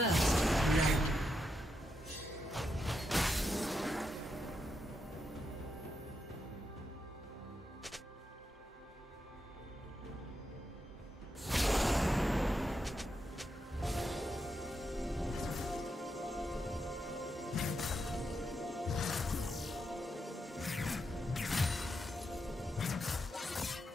First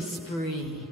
Spree.